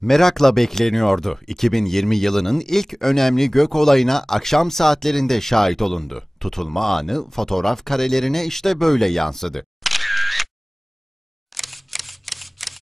Merakla bekleniyordu. 2020 yılının ilk önemli gök olayına akşam saatlerinde şahit olundu. Tutulma anı fotoğraf karelerine işte böyle yansıdı.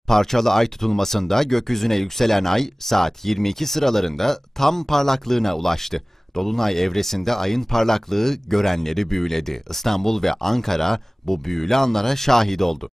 Parçalı ay tutulmasında gökyüzüne yükselen ay saat 22 sıralarında tam parlaklığına ulaştı. Dolunay evresinde ayın parlaklığı görenleri büyüledi. İstanbul ve Ankara bu büyülü anlara şahit oldu.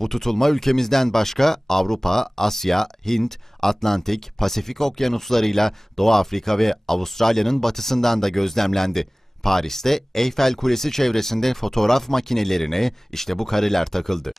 Bu tutulma ülkemizden başka Avrupa, Asya, Hint, Atlantik, Pasifik okyanuslarıyla Doğu Afrika ve Avustralya'nın batısından da gözlemlendi. Paris'te Eyfel Kulesi çevresinde fotoğraf makinelerine işte bu kareler takıldı.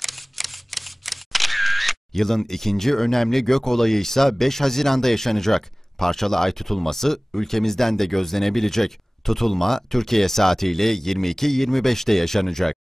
Yılın ikinci önemli gök olayı ise 5 Haziran'da yaşanacak. Parçalı ay tutulması ülkemizden de gözlenebilecek. Tutulma Türkiye saatiyle 22.25'te yaşanacak.